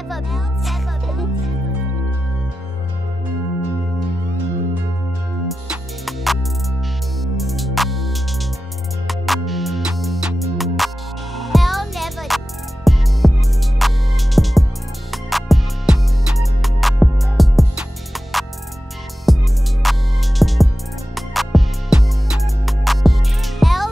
ever built, ever built.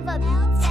never melt.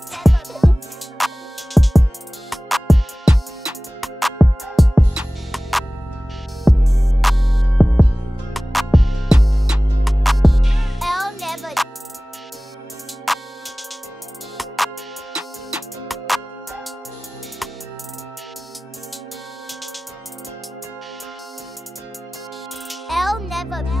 Club.